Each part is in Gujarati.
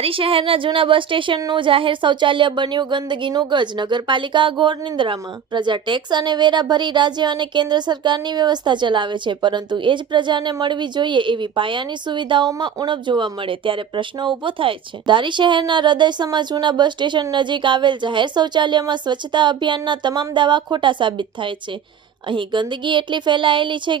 ધારી શહેરના જૂના બસ સ્ટેશનનું જાહેર શૌચાલય બન્યું ગંદકીનું ગજ. નગરપાલિકા ઘોર નિંદ્રામાં. પ્રજા ટેક્સ અને વેરા ભરી રાજ્ય અને કેન્દ્ર સરકારની વ્યવસ્થા ચલાવે છે, પરંતુ એ જ પ્રજાને મળવી જોઈએ એવી પાયાની સુવિધાઓમાં ઉણપ જોવા મળે ત્યારે પ્રશ્ન ઊભો થાય છે. ધારી શહેરના હૃદય સમા જૂના બસ સ્ટેશન નજીક આવેલ જાહેર શૌચાલયમાં સ્વચ્છતા અભિયાનના તમામ દાવા ખોટા સાબિત થાય છે. અહીં ગંદકી એટલી ફેલાયેલી છે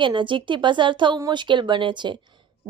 કે નજીકથી પસાર થવું મુશ્કેલ બને છે.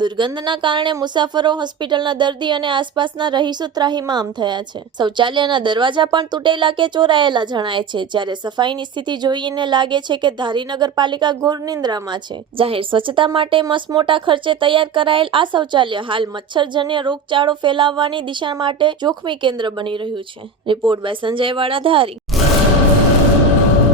દુર્ગંધના કારણે મુસાફરો હોસ્પિટલના દર્દી અને આસપાસના રહીશો ત્રાહીમામ થયા છે. શૌચાલયના દરવાજા પણ તૂટેલા કે ચોરાયેલા જણાય છે. જ્યારે સફાઈની સ્થિતિ જોઈને લાગે છે કે ધારી નગરપાલિકા ઘોર નિંદ્રામાં છે. જાહેર સ્વચ્છતા માટે મસમોટા ખર્ચે તૈયાર કરાયેલ આ શૌચાલય હાલ મચ્છરજન્ય રોગચાળો ફેલાવવાની દિશા માટે જોખમી કેન્દ્ર બની રહ્યું છે. રિપોર્ટ બાય સંજય વાળા ધારી.